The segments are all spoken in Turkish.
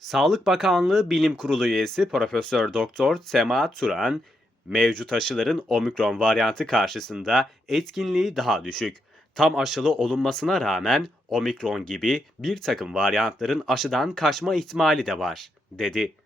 Sağlık Bakanlığı Bilim Kurulu üyesi Profesör Doktor Sema Turan, mevcut aşıların omikron varyantı karşısında etkinliği daha düşük. Tam aşılı olunmasına rağmen omikron gibi bir takım varyantların aşıdan kaçma ihtimali de var, dedi.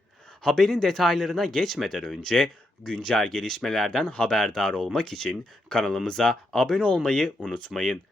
Haberin detaylarına geçmeden önce güncel gelişmelerden haberdar olmak için kanalımıza abone olmayı unutmayın.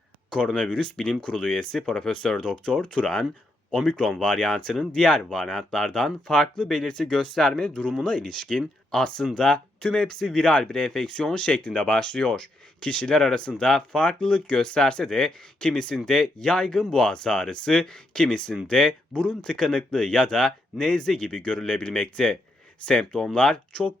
Koronavirüs Bilim Kurulu üyesi Profesör Doktor Turan, omikron varyantının diğer varyantlardan farklı belirti gösterme durumuna ilişkin aslında tüm hepsi viral bir enfeksiyon şeklinde başlıyor. Kişiler arasında farklılık gösterse de kimisinde yaygın boğaz ağrısı, kimisinde burun tıkanıklığı ya da nezle gibi görülebilmekte. Semptomlar çok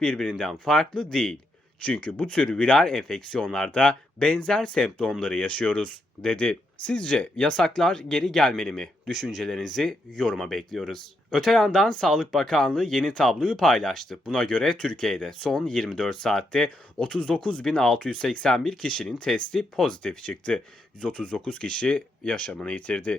birbirinden farklı değil. Çünkü bu tür viral enfeksiyonlarda benzer semptomları yaşıyoruz, dedi. Sizce yasaklar geri gelmeli mi? Düşüncelerinizi yoruma bekliyoruz. Öte yandan Sağlık Bakanlığı yeni tabloyu paylaştı. Buna göre Türkiye'de son 24 saatte 39.681 kişinin testi pozitif çıktı. 139 kişi yaşamını yitirdi.